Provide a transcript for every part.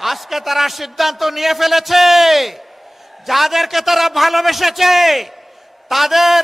আজকে তারা সিদ্ধান্ত নিয়ে ফেলেছে। যাদেরকে তারা ভালোবেসেছে, তাদের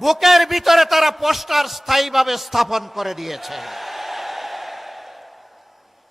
বুকের ভিতরে তারা পোস্টার স্থায়ীভাবে স্থাপন করে দিয়েছে।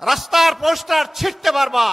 রাস্তার পোস্টার ছিটতে পারবা,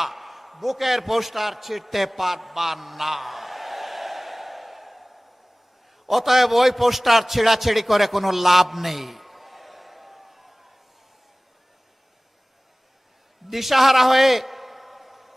বুকের পোস্টার ছিঁড়তে পারবা না। অতএব ওই পোস্টার ছিঁড়াছিড়ি করে কোনো লাভ নেই। দিশাহারা হয়ে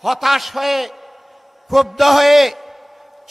হতাশ হয়ে, ক্ষুব্ধ হয়ে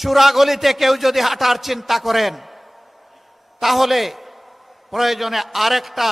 চূড়াগলিতে কেউ যদি হাঁটার চিন্তা করেন, তাহলে প্রয়োজনে আরেকটা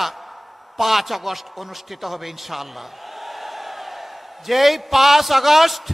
পাঁচ আগস্ট অনুষ্ঠিত হবে ইনশাআল্লাহ। যেই পাঁচ আগস্ট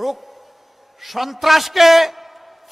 রুক সন্ত্রাসকে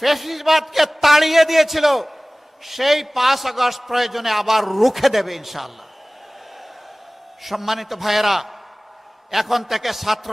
ফেসিসবাদকে তাড়িয়ে দিয়েছিল, সেই পাঁচ আগস্ট প্রয়োজনে আবার রুখে দেবে ইনশাআল্লাহ। সম্মানিত ভাইয়েরা, এখন থেকে ছাত্র